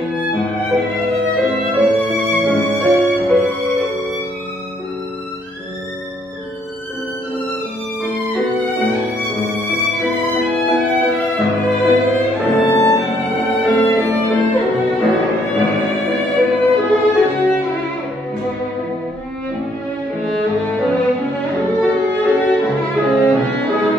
Música